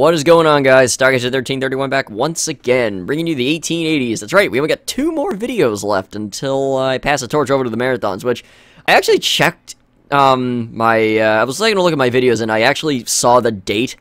What is going on, guys? Stargazer 1331 back once again, bringing you the 1880s. That's right, we only got two more videos left until I pass the torch over to the marathons, which I actually checked um, my, uh, I was taking a look at my videos and I actually saw the date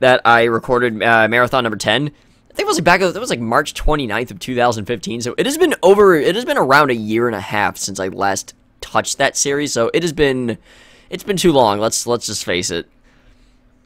that I recorded uh, marathon number 10. I think it was like back, it was like March 29th of 2015, so it has been over, it has been around a year and a half since I last touched that series, so it has been, it's been too long, let's, let's just face it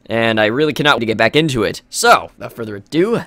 and I really cannot wait to get back into it. So, without further ado,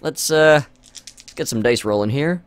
let's uh, get some dice rolling here.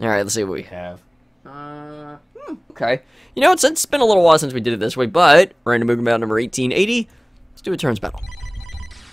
All right, let's see what we have. Uh, hmm, okay. You know, it's, it's been a little while since we did it this way, but random Mugen battle number 1880. Let's do a turns battle.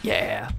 Yeah.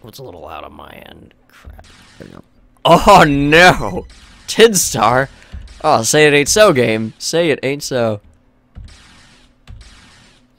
What's a little out on my end? Crap. There we go. Oh no! Tin star. Oh, say it ain't so, game. Say it ain't so.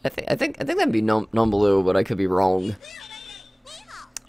I think I think I think that'd be non blue, but I could be wrong.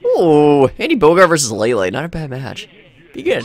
Ooh, Andy Bogard versus Lei-Lei, not a bad match. Be good.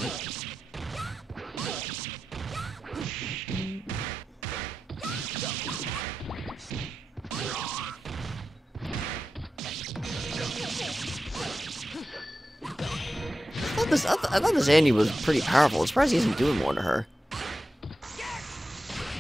I thought this I, th I thought this Andy was pretty powerful. I'm surprised he isn't doing more to her.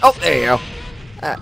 Oh, there you go. Uh,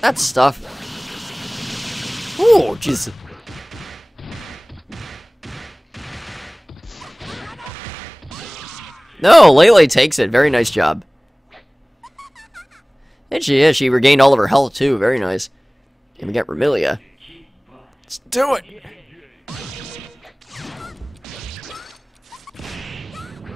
that's stuff. Oh, jeez. No, Lei-Lei takes it. Very nice job. And she is. She regained all of her health, too. Very nice. And we got Remilia. Let's do it.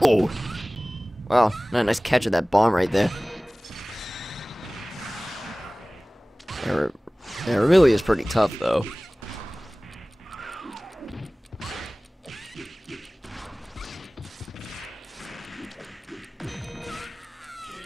Oh. Wow. Nice catch of that bomb right there. Yeah, Remilia is pretty tough, though.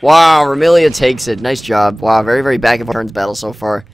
Wow, Remilia takes it. Nice job. Wow, very, very back and turns battle so far.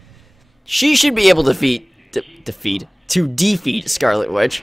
She should be able to defeat, de defeat, to defeat Scarlet Witch.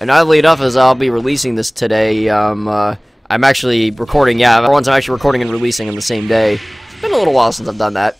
And oddly enough, as I'll be releasing this today, um, uh, I'm actually recording, yeah, once I'm actually recording and releasing in the same day. It's been a little while since I've done that.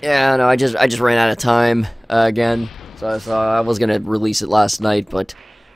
Yeah, no, I just I just ran out of time uh, again, so I, so I was gonna release it last night, but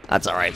that's all right.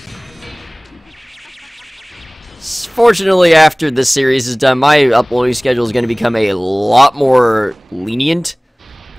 Fortunately, after this series is done, my uploading schedule is going to become a lot more lenient.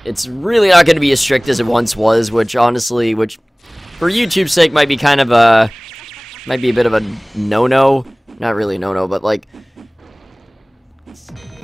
It's really not going to be as strict as it once was, which honestly, which for YouTube's sake, might be kind of a, might be a bit of a no-no. Not really no-no, but like,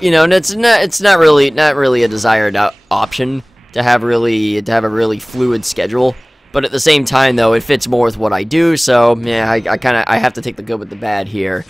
you know, it's not, it's not really, not really a desired uh, option to have really, to have a really fluid schedule. But at the same time, though, it fits more with what I do, so, yeah, I, I kind of, I have to take the good with the bad here.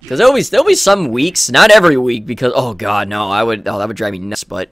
Because there'll be, there'll be some weeks, not every week, because, oh god, no, I would, oh, that would drive me nuts, but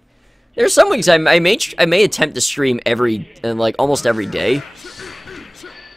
there's some weeks I, I may I may attempt to stream every and like almost every day.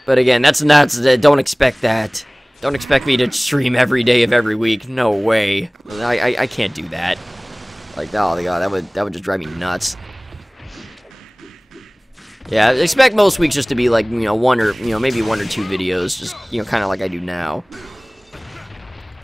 But again, that's not uh, don't expect that. Don't expect me to stream every day of every week. No way. I I, I can't do that. Like oh my god, that would that would just drive me nuts. Yeah, expect most weeks just to be like, you know, one or, you know, maybe one or two videos, just, you know, kind of like I do now.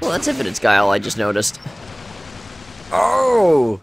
Well, that's Infinite Guile, I just noticed. Oh!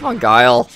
Come on, Guile.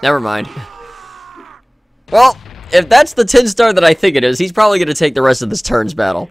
Never mind. Well, if that's the Tin Star that I think it is, he's probably going to take the rest of this turn's battle.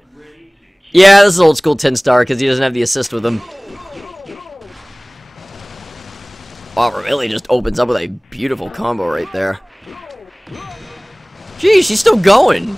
Yeah, this is old school Tin Star because he doesn't have the assist with him. Wow, really just opens up with a beautiful combo right there. Geez, she's still going.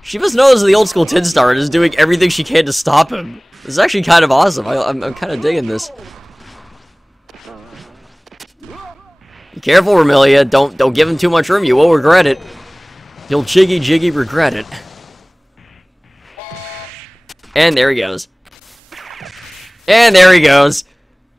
She must know this is the old school Tin Star and is doing everything she can to stop him. This is actually kind of awesome. I, I'm kind of digging this. Be careful, Remilia. Don't don't give him too much room. You will regret it. You'll jiggy jiggy regret it. And there he goes. And there he goes.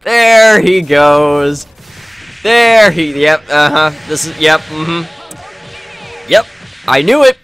There he goes. There he, yep, uh-huh. This is, yep, mm-hmm. Yep, I knew it.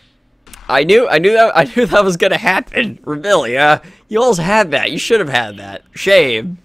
I knew, I knew that, I knew that was gonna happen. Remilia, you almost had that. You should have had that. Shame.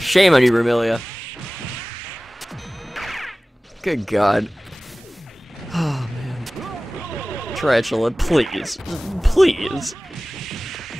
Shame on you, Remilia. Good God. Oh, man. Tarantula, please. Please.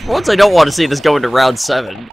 Once I don't want to see this go into round 7.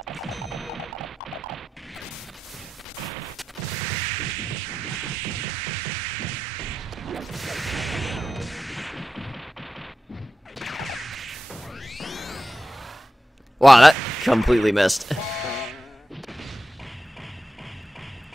Wow, that completely missed.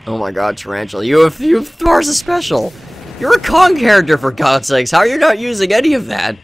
Oh my god, Tarantula, you have, you have Tharsa special! You're a Kong character, for God's sakes! How are you not using any of that?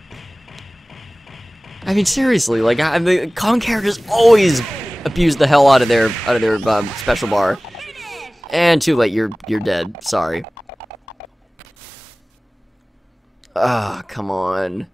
I mean, seriously, like, I mean, Kong characters always abuse the hell out of their, out of their, um, special bar. And too late, you're, you're dead. Sorry. Ah, oh, come on.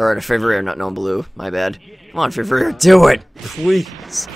Alright, a Fevrir not known blue. My bad. Come on, Fevrir, do it! Please.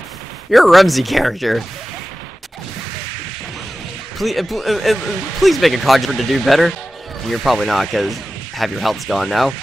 You're a Remzi character. Please, uh, uh, uh, please make a conjurer to do better. You're probably not, because half your health's gone now.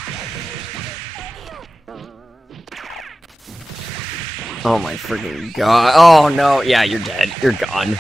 Oh my freaking god. Oh no, yeah, you're dead. You're gone.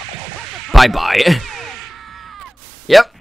Bye-bye. yep.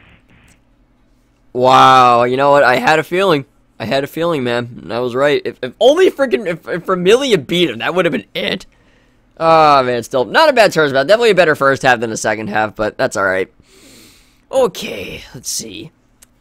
Wow, you know what? I had a feeling. I had a feeling, man. I was right. If, if only freaking if, if beat him, that would have been it. Oh, man, still not a bad turn, but definitely a better first half than the second half, but that's alright. Okay, let's see.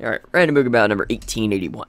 Alright, random book about number 1881.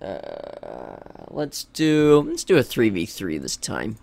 Uh, let's do, let's do a 3v3 this time.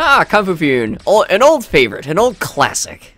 Ah, Kung Fu Fusion, an old favorite, an old classic.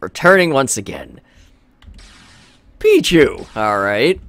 Returning once again. Pichu, alright.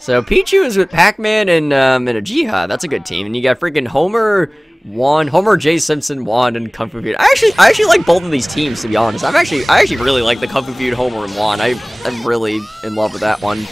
So Pichu is with Pac-Man and, um, and Ageha. That's a good team. And you got freaking Homer, Juan, Homer J. Simpson, Juan, and Kung Fu Fiend. I actually, I actually like both of these teams, to be honest. I'm actually, I actually really like the Kung Fu Fiend Homer and Juan. I, I'm really in love with that one.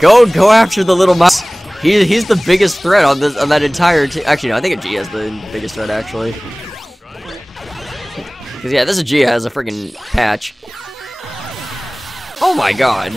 Go, go after the little mouse. He, he's the biggest threat on this, on that entire. Actually, no, I think G is the biggest threat, actually. Because, yeah, this is G has a freaking patch. Oh my god.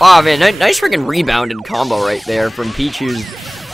Oh man, nice freaking rebound and combo right there from Pichu's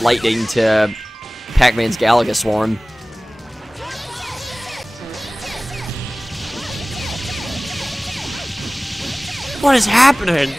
lightning to Pac-Man's Galaga Swarm. What is happening?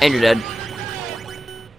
And you're dead.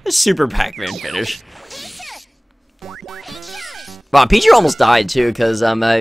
A super Pac-Man finish. Wow, Pichu almost died too, because um, uh,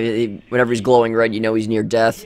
whenever he's glowing red, you know he's near death.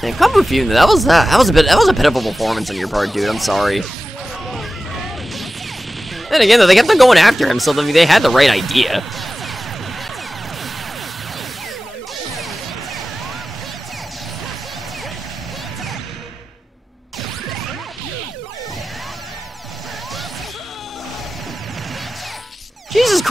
And Kung Fu that was that. That was a bit. That was a pitiful performance on your part, dude. I'm sorry. Then again, though, they kept on going after him, so they had the right idea.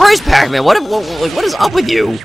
Christ, Pac-Man, what, what, what is up with you?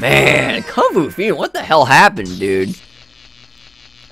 Man, Fu Fiend, what the hell happened, dude?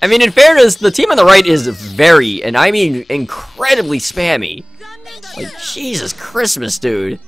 I mean, in fairness, the team on the right is very, and I mean incredibly spammy. Like, Jesus Christmas, dude.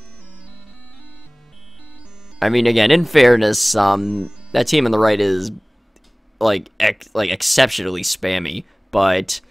I mean, again, in fairness, um, that team on the right is like ex like exceptionally spammy, but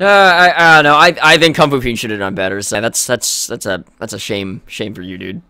uh, I, I don't know. I I think Kung Fu Fiend should have done better. So that's that's that's a that's a shame shame for you, dude.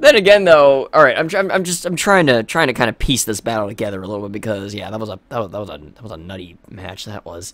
Then again, though, all right, I'm I'm, I'm just I'm trying to trying to kind of piece this battle together a little bit because yeah, that was a that was, that was a that was a nutty match. That was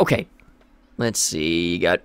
okay. Let's see. You got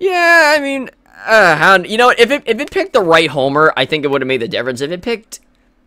yeah. I mean, uh, you know if it if it picked the right Homer, I think it would have made the difference. If it picked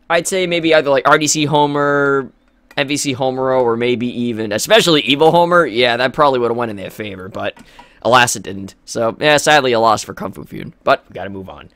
I'd say maybe either like RDC Homer, MVC Homero, or maybe even, especially Evil Homer, yeah, that probably would have went in their favor, but alas it didn't. So, yeah, sadly a loss for Kung Fu Fiend, but we gotta move on.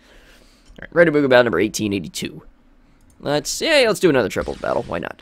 Alright, ready to move about number 1882. Let's, yeah, let's do another triples battle, why not?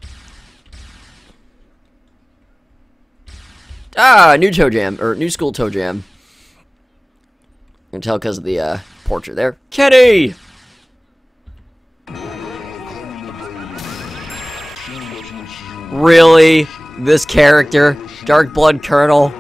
Ah, new Toe Jam, or new school Toe Jam. You can tell because of the uh, portrait there. Kenny! Really? This character? Dark Blood Colonel?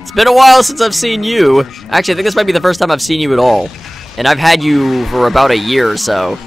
It's been a while since I've seen you. Actually, I think this might be the first time I've seen you at all. And I've had you for about a year or so.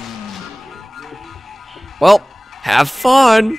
Well, have fun!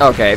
Okay.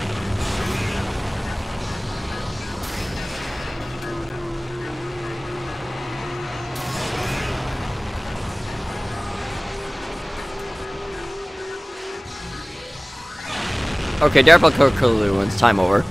Okay, Daredevil Kokulu wins. Time over.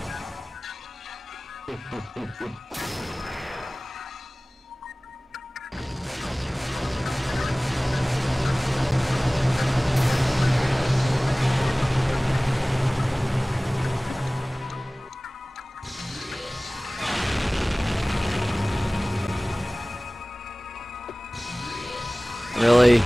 Really?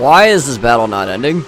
Why is this battle not ending?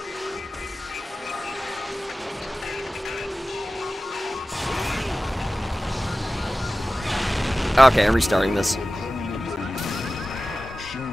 Okay, I'm restarting this.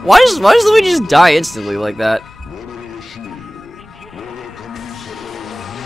Why does why does Luigi just die instantly like that?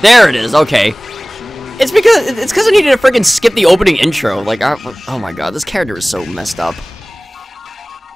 There it is. Okay. It's because it's because I needed to freaking skip the opening intro. Like, I, oh my god, this character is so messed up.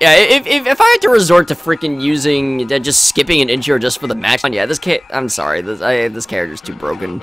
Yeah, if, if, if I had to resort to freaking using uh, just skipping an intro just for the match, yeah, this ca I'm sorry, this I, this character's too broken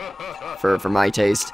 for for my taste.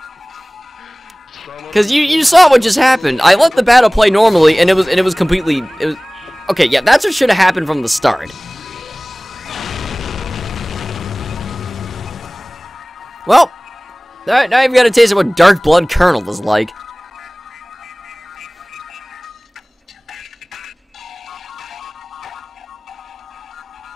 Cause you you saw what just happened. I let the battle play normally, and it was and it was completely it was. Okay, yeah, that's what should have happened from the start. Well, Alright, now you've got a taste of what Dark Blood Colonel is like.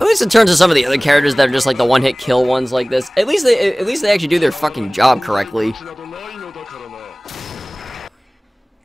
At least in terms of some of the other characters that are just like the one-hit kill ones like this, at least they at least they actually do their fucking job correctly.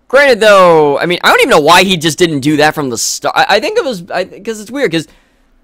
Granted, though, I mean, I don't even know why he just didn't do that from the start. I, I think it was because it's weird because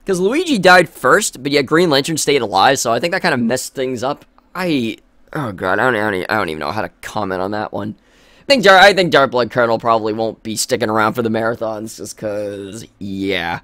because Luigi died first, but yet Green Lantern stayed alive, so I think that kind of messed things up. I oh god, I don't, I don't, I don't even know how to comment on that one. I think Dar I think Dark Blood Colonel probably won't be sticking around for the marathons just cause yeah.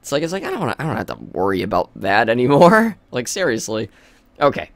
It's like it's like I don't wanna, I don't have to worry about that anymore. like seriously. Okay.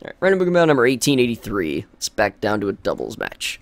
Alright, random book number 1883. Let's back down to a doubles match.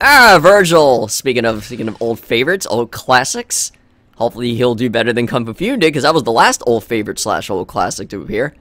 Ah, Vergil! Speaking of speaking of old favorites, old classics. Hopefully he'll do better than Kung Fu Fury did, because that was the last old favorite slash old classic to appear.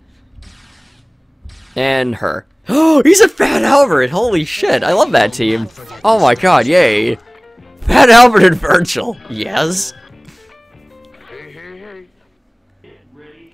And her. Oh, he's a Fat Albert! Holy shit, I love that team. Oh my god, yay. Fat Albert and Vergil. Yes.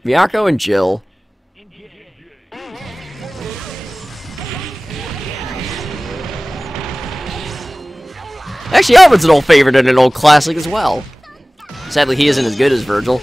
Miyako and Jill. Actually, Albert's an old favorite and an old classic as well. Sadly, he isn't as good as Vergil.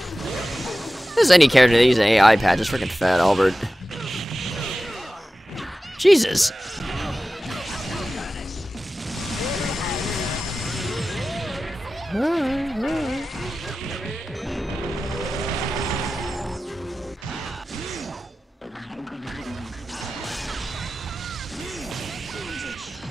This is any character that uses an AI pad, just freaking Fat Albert. Jesus.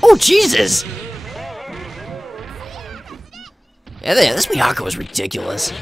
Oh, Jesus! This Miyako was ridiculous.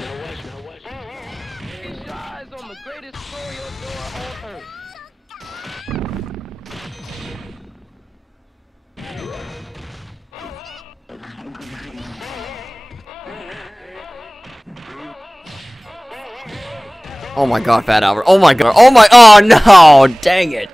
Oh my god, Fat Albert. Oh my god. Oh my- Oh no! Dang it.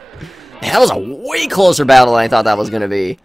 That was a way closer battle than I thought that was gonna be.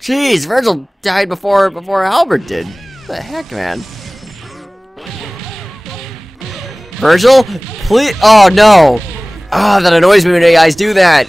Jeez, Vergil died before before Albert did. What the heck, man? Vergil, Please- Oh no! Ah, oh, that annoys me when AIs do that!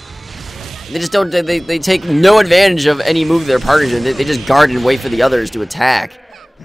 They just don't, they, they take no advantage of any move their partners in. They, they just guard and wait for the others to attack.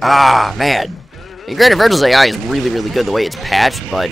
Ah, man. And granted, Vergil's AI is really, really good the way it's patched, but...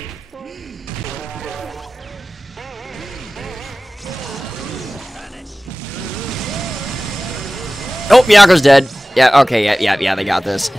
Oh, Miyako's dead. Yeah, okay, yeah, yeah, yeah, they got this.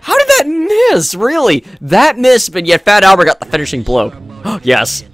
How did that miss? Really? That missed, but yet Fat Albert got the finishing blow. yes.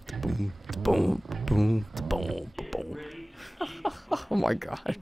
Oh my god.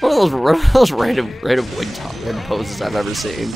One of those, one of those random, random top, wind poses I've ever seen.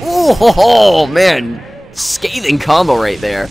Oh, oh man. Scathing combo right there.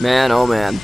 Man, oh man.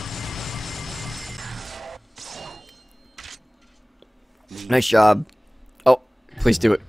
Nice job. Please do it.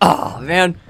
Oh, man.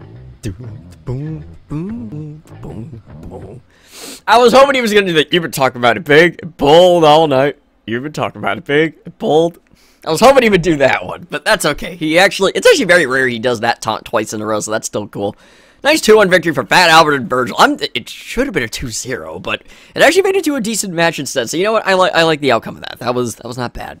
I was hoping he was going to do that. You've been talking about it big, bold all night. You've been talking about it big, bold. I was hoping he would do that one, but that's okay. He actually, it's actually very rare he does that taunt twice in a row, so that's still cool. Nice 2-1 victory for Fat Albert and Vergil. I'm, it should have been a 2-0, but it actually made it to a decent match instead. So you know what? I like I like the outcome of that. That was that was not bad.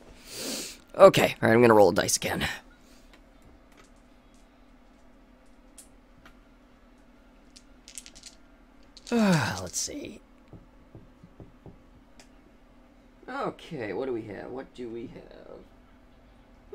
Okay, all right. I'm gonna roll a dice again. Uh, let's see. Okay, what do we have? What do we have?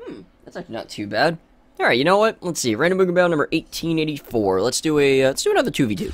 Hmm, that's actually not too bad. All right, you know what? Let's see. Random Mugen Battle number 1884. Let's do a uh, let's do another 2v2.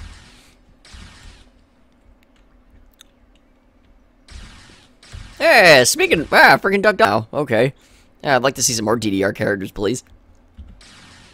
Hey, speaking of, ah, freaking Duck Now. Oh, okay. Yeah, I'd like to see some more DDR characters, please.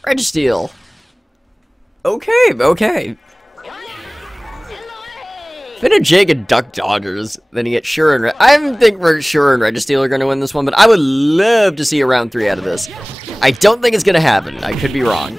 Registeel. Okay, okay. And Jake and Duck Dodgers. Then you get Shura and Re I don't think for Shura and Registeel are going to win this one, but I would love to see a round three out of this. I don't think it's going to happen. I could be wrong.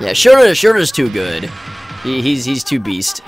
Yeah, Shura, is too good. He, he's he's too beast.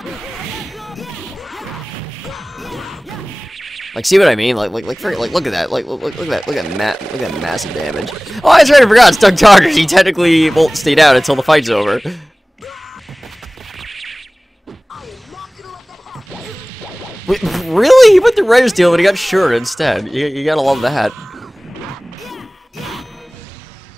Like, see what I mean? Like, like, like, like, look at that. Like, look, look at that. Look at that. Look at that massive damage. Oh, I just forgot. It's Duck Dodgers. He technically won't stay down until the fight's over. Wait, really? He went the Registeel, but he got Shura instead. You, you gotta love that.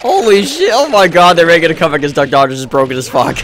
Holy shit, oh my god, they're making a comeback against Duck Dodgers is broken as fuck.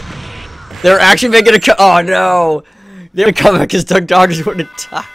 They're actually making a co- oh no! They're coming because Duck Dodgers wouldn't die.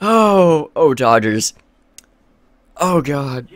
Oh, oh Dodgers. Oh god.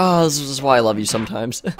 Oh, this is why I love you sometimes.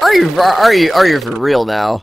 Are you are you are you for real now?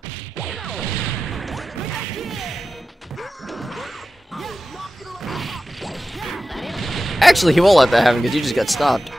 Actually, he won't let that happen because you just got stopped.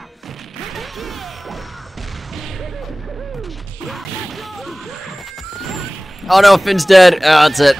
Oh no, Finn's dead. Oh, that's it.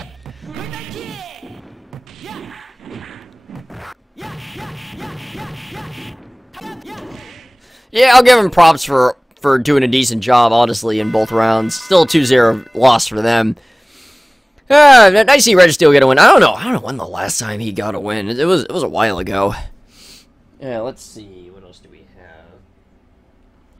Yeah, I'll give him props for for doing a decent job, honestly, in both rounds. Still 2-0 loss for them. Ah, nice to see Registeel get a win. I don't know. I don't know when the last time he got a win. It was it was a while ago. Yeah, let's see. What else do we have?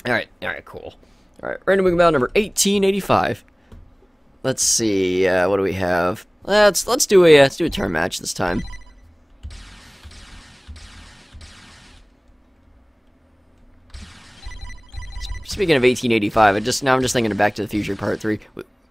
All right, all right, cool. All right, random Mugen number 1885. Let's see. Uh, what do we have? Let's let's do a uh, let's do a turn match this time. Speaking of 1885, I just now I'm just thinking of Back to the Future Part Three.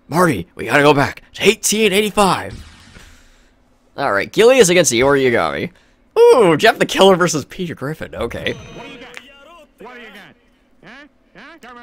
Marty, we gotta go back to 1885. All right, Gilius against the Origami. Ooh, Jeff the Killer versus Peter Griffin. Okay.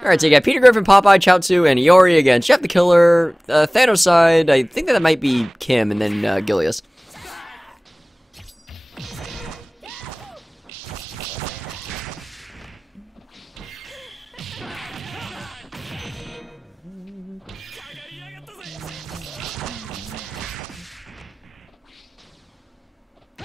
Alright, so you got Peter Griffin, Popeye, Chiaotzu, and Iori against Jeff the Killer, uh, Thanoseid, I think that, that might be Kim, and then uh, Gilius.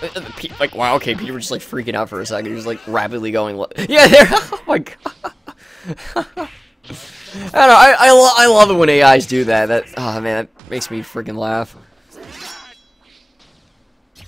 Like wow okay Peter was just like freaking out for a second. He was like rapidly going yeah there oh my god I don't know I, I, lo I love it when AIs do that that oh man that makes me freaking laugh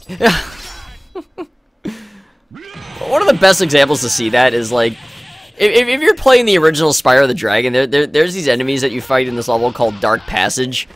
one of the best examples to see that is like if, if you're playing the original Spyro the Dragon there, there there's these enemies that you fight in this level called Dark Passage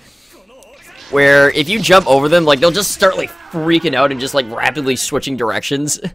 where if you jump over them, like, they'll just start, like, freaking out and just, like, rapidly switching directions.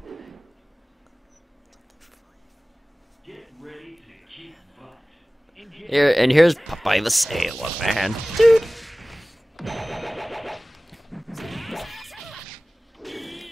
Here, and here's Popeye the Sailor Man. Dude.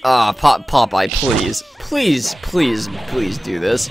Ah, Pop Popeye, please. Please, please, please do this.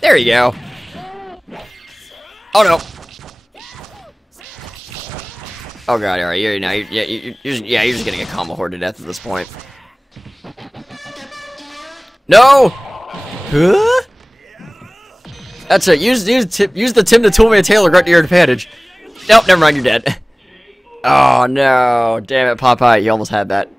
There you go. Oh no. Oh god, alright, you're, now, you're, yeah, you're, you're, yeah, you're just gonna get combo horde to death at this point. No! Huh? That's it, use, use, use the Tim the Toolman Taylor grunt to your advantage. Nope, never mind, you're dead. Oh no, damn it, Popeye, you almost had that.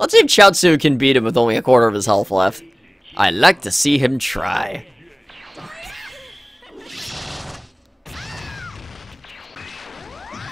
Let's see if Chiaotzu can beat him with only a quarter of his health left. I'd like to see him try.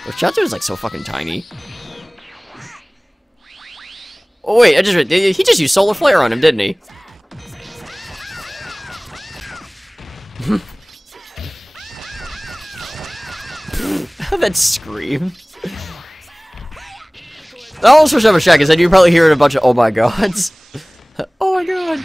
Well, Chiaotzu is like so fucking tiny. Oh wait, I just he just used solar flare on him, didn't he? that scream. I almost wish I was because then you're probably hearing a bunch of oh my gods. oh my god.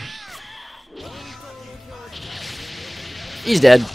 He's dead.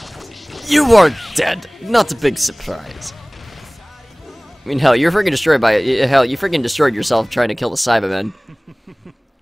You are dead. Not a big surprise. I mean, hell, you're freaking destroyed by it. Hell, you freaking destroyed yourself trying to kill the Cybermen.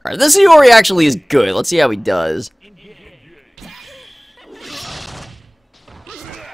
Alright, this Iori actually is good. Let's see how he does.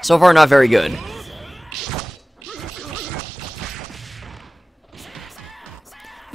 So far, not very good.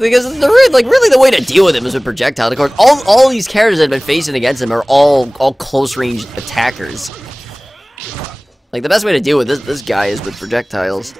Because the like really the way to deal with him is with projectile. Of course, all all these characters that have been facing against him are all all close range attackers. Like the best way to deal with this this guy is with projectiles.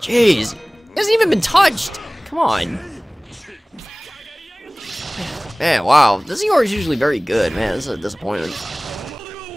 Jeez. He hasn't even been touched. Come on. Man, wow. This Iori is usually very good. Man, this is a disappointment.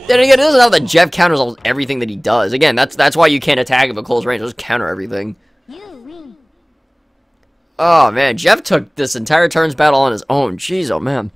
Then again, it doesn't help that Jeff counters everything that he does. Again, that's that's why you can't attack him at close range. Just counter everything. Oh, man. Jeff took this entire turns battle on his own. Jeez, oh, man.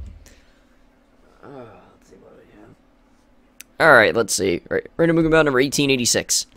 Alright, let's see. Right, random Mugen battle number 1886.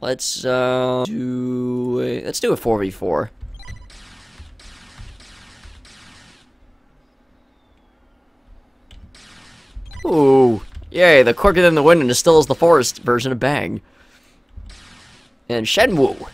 Let's uh, do a, let's do a 4v4. Ooh, yay, the quicker than the wind and as still as the forest version of Bang. And Shen Woo.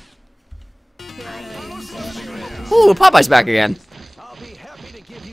Ooh, Popeye's back again.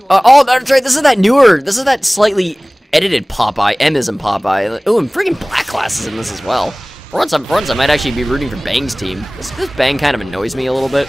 Uh, oh, that's right, this is that newer, this is that slightly edited Popeye, M is in Popeye. Ooh, and freaking Black Glass is in this as well. For once, for once, I might actually be rooting for Bang's team. This, this Bang kind of annoys me a little bit.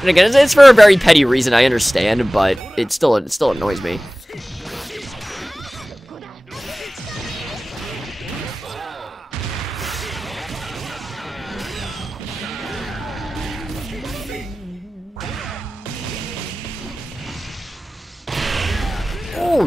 And again, it's, it's for a very petty reason, I understand, but it still, it still annoys me.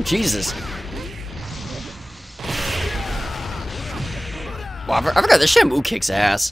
Jesus. Wow, I forgot the Shen Woo kicks ass.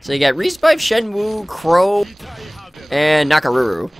So you got Riesbyfe, Shenwu, Crow, and Nakoruru.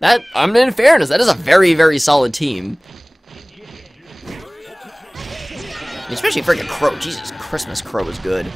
That, I mean, in fairness, that is a very, very solid team. Especially freaking Crow. Jesus, Christmas Crow is good.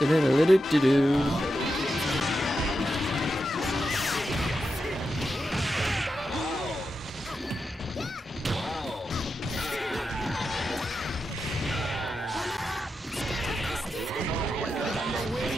Do -do -do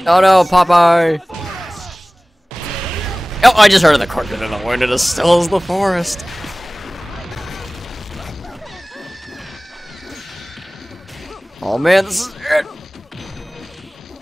Oh no, Popeye! Oh, I just heard of the cork. When it is still as the forest. Oh man, this is it.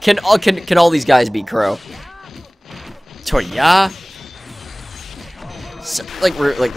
Can all can can all these guys be Crow? Toya? So, like like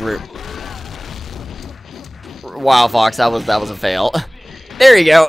Wow, Fox, that was that was a fail. there you go.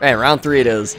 Man, round three it is.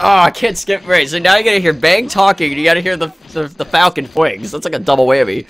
Oh, I can't skip. Right, so now you gotta hear Bang talking, you gotta hear the, the, the Falcon Wings. That's like a double whammy.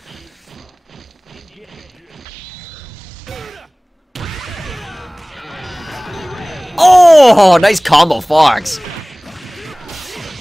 Oh, nice combo, Fox.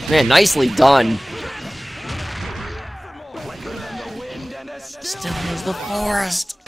Man, nicely done. Still is the forest.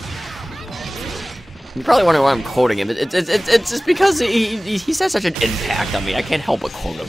You probably wonder why I'm quoting him. It's it, it, it's just because he, he, he's had such an impact on me. I can't help but quote him.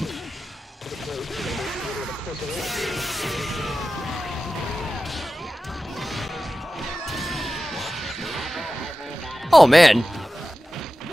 Oh man.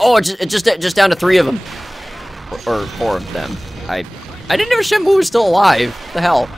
Oh, it's just, it's just just down to three of them, or, or four of them. I I didn't know Shen Woo was still alive. the hell?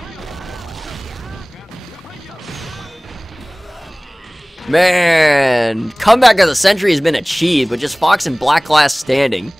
Man, comeback of the century has been achieved with just Fox and Black Glass standing.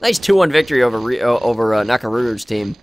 Nice 2-1 victory over over uh, Nakoruru's team.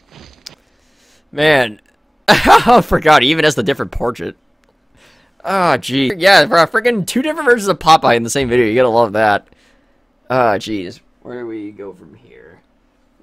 Man, I forgot he even has the different portrait. Ah, oh, gee. Yeah, for freaking two different versions of Popeye in the same video. You gotta love that. Ah, oh, jeez. Where do we go from here?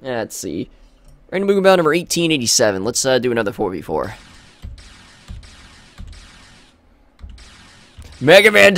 Let's see. Random Mugen bell number 1887. Let's uh, do another 4v4. Mega Man.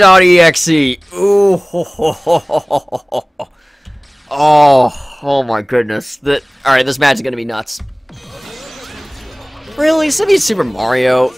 Ooh. Oh, oh my goodness. That. All right, this match is gonna be nuts. Really, Simi Super Mario.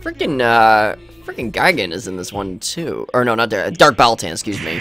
Freaking, uh, freaking Gigan is in this one too. Or no, not there. Dark Baltan, excuse me.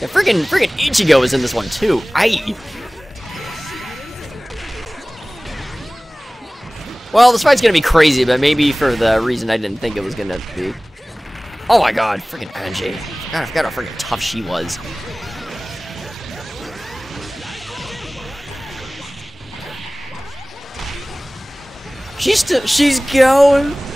Yeah, freaking, freaking Ichigo is in this one too. I. Well, this fight's gonna be crazy, but maybe for the reason I didn't think it was gonna be. Oh my god, freaking Angie. God, I forgot how freaking tough she was. She's still, she's going.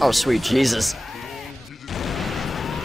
Oh, sweet Jesus.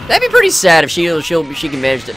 That'd be pretty sad if she she'll she can manage to.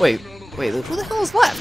Wait, wait, who the hell is left?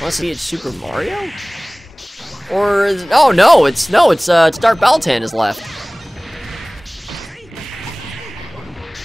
Want to see it Super Mario? Or is, oh no, it's no, it's uh, it's Dark Baltan is left.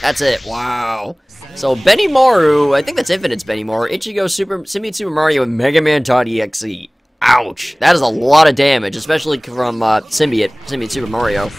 That's it. Wow. So Benny Benimaru, I think that's Infinite's Benimaru. Ichigo Super Symbiote Super Mario and Mega Man.exe. Ouch. That is a lot of damage, especially from uh, Symbiote, Symbiote Super Mario.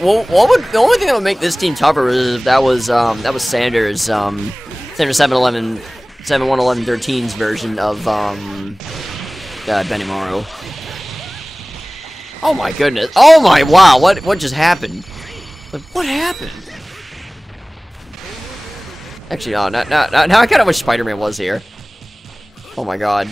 Well, what would the only thing that would make this team tougher is if that was um, that was Sanders um, Sanders 711 711113's version of um, uh, Benimaru. Oh my goodness. Oh my wow, what what just happened? Like, what happened? Actually, no, not, not, now I kind of wish Spider-Man was here. Oh my god.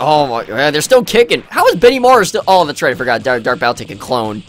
Oh my god, they're still kicking. How is Benimaru still- Oh, that's right, I forgot. Dark, Dark Baltan can clone.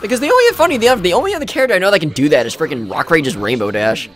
Because the only funny the the only other character I know that can do that is freaking Rock Rage's Rainbow Dash,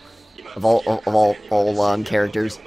of all of all all um, characters.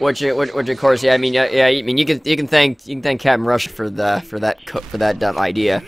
Which, which, which of course, yeah, I mean, yeah, yeah, I mean, you can you can thank you can thank Captain Rush for the for that for that dumb idea.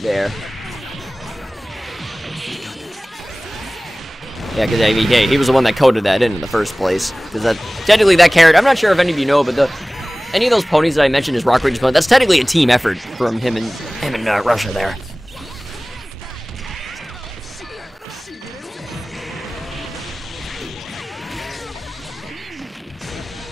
There. Yeah, because hey, he was the one that coded that in in the first place. Because that technically that character, I'm not sure if any of you know, but the any of those ponies that I mentioned is Rock Rage's pony, that's technically a team effort from him and him and uh, Russia there.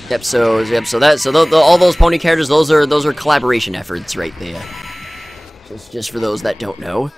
Yep. So yep. So that so the, the, all those pony characters, those are those are collaboration efforts right there. Just just for those that don't know.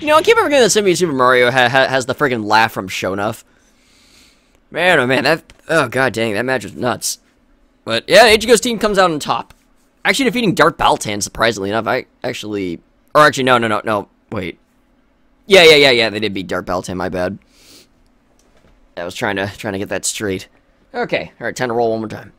You know, I keep forgetting that Symbiote Super Mario ha ha has the friggin' laugh from Shonuff. Man, oh man, that... Oh, god dang, that match was nuts. But, yeah, Ichigo's team comes out on top. Actually defeating Dark Baltan, surprisingly enough. I actually... Or actually, no, no, no, no. Wait. Yeah, yeah, yeah, yeah, they did beat Dark Baltan, my bad. I was trying to trying to get that straight. Okay, all right, time to roll one more time.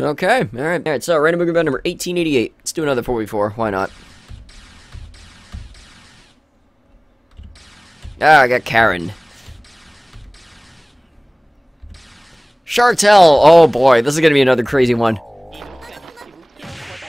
Okay, all right, all right. So random Mugen event number 1888. Let's do another 4v4. Why not? Ah, I got Karin. Shartel! Oh boy, this is gonna be another crazy one.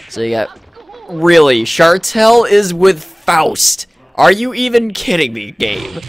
So you got... Really? Shartel is with Faust? Are you even kidding me, game?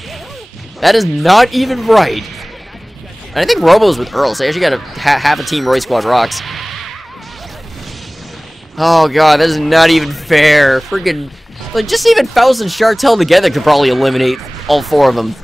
That is not even right. And I think Robo's with Earl, so I actually got a, ha half a team Roy Squad rocks. Oh god, that is not even fair. Freaking... Like, just even Faust and Shartel together could probably eliminate all four of them.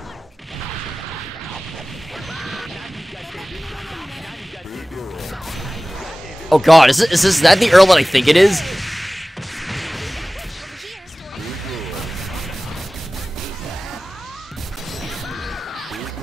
Oh god, is this, is that the Earl that I think it is?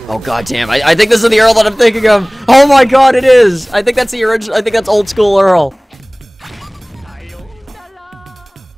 Oh god damn, I, I think this is the Earl that I'm thinking of. Oh my god, it is! I think that's the original, I think that's old school Earl.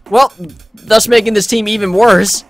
Well, thus making this team even worse.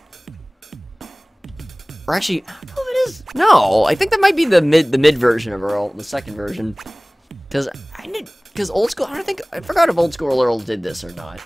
Or actually, if it is. No, I think that might be the mid the mid version of Earl, the second version. Because I did because old school, I don't think, I forgot if old school Earl did this or not.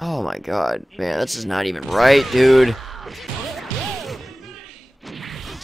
Oh my god, man, this is not even right, dude.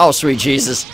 Oh, sweet Jesus.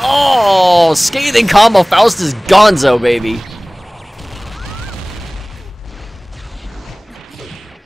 Oh, scathing combo Faust is Gonzo, baby.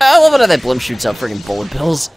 Ah, I love it how that blimp shoots out freaking bullet bills.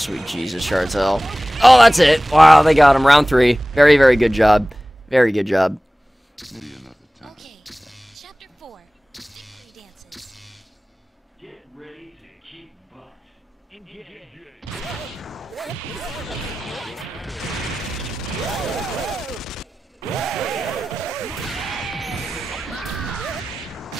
Sweet Jesus, Shartel. Oh, that's it. Wow, they got him. Round three. Very, very good job. Very good job.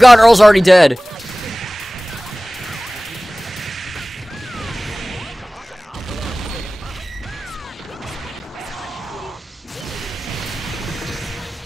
God, Earl's already dead.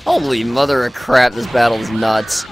Holy mother of crap, this battle is nuts.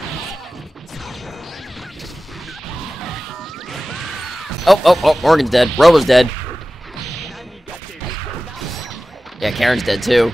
Oh, oh, oh, Morrigan's dead. Robo's dead. Yeah, Karin's dead too.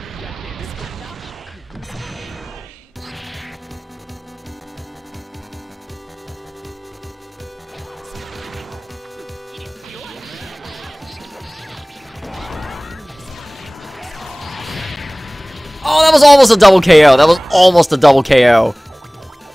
Almost a double KO. That was almost a double KO.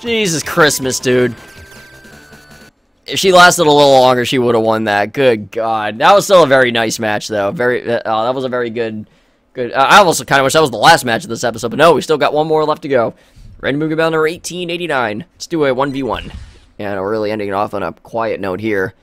Jesus Christmas, dude. If she lasted a little longer, she would have won that. Good God. That was still a very nice match, though. Very. Uh, oh, that was a very good... good. Uh, I almost kind of wish that was the last match of this episode, but no, we still got one more left to go. Mugen Battle number 1889. Let's do a 1v1. And we're really ending it off on a quiet note here.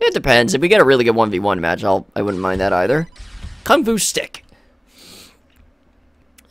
It depends. If we get a really good 1v1 match, I'll, I wouldn't mind that either. Kung Fu Stick.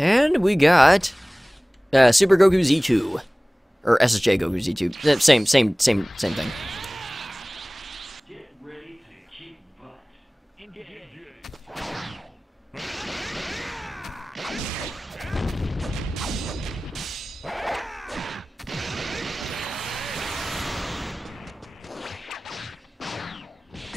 And we got uh, Super Goku Z2 or SSJ Goku Z2. Uh, Same, same, same, same thing.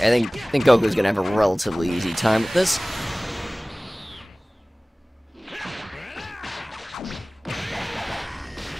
I think I think Goku's gonna have a relatively easy time with this.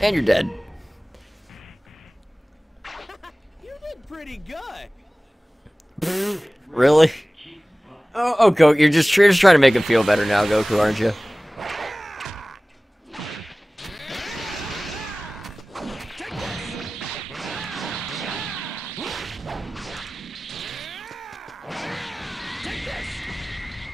And you're dead. You did pretty good. Really? Oh, Oh, Goku, you're just, you're just trying to make him feel better now, Goku, aren't you?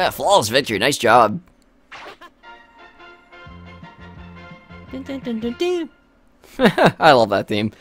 Yeah, flawless victory. Nice job. I love that theme.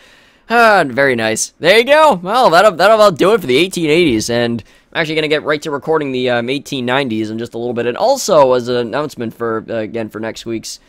Ah, very nice. There you go. Well, that'll, that'll about do it for the 1880s, and I'm actually going to get right to recording the um, 1890s in just a little bit. And also, as an announcement for, uh, again, for next week's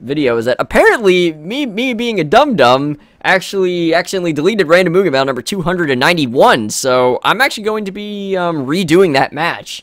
video, is that apparently me me being a dum-dum actually accidentally deleted Random Mugen Battle number 291, so I'm actually going to be um, redoing that match.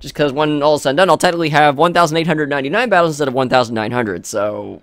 Just because when all is said and done, I'll technically have 1,899 battles instead of 1,900. So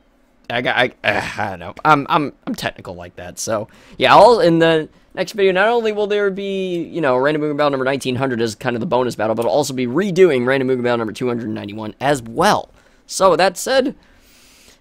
I got, I, uh, I don't know. I'm, I'm, I'm technical like that. So yeah, I'll in the next video. Not only will there be, you know, Random Mugen Battle number 1900 as kind of the bonus battle, but I'll also be redoing Random Mugen Battle number 291 as well. So with that said,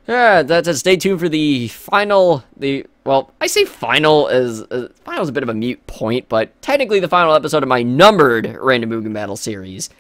yeah, that's it. Stay tuned for the final, the, well, I say final as, uh, final is a bit of a mute point, but technically the final episode of my numbered Random Mugen Battle series.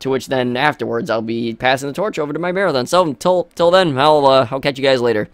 To which then afterwards I'll be passing the torch over to my marathon. So until till then, I'll uh, I'll catch you guys later.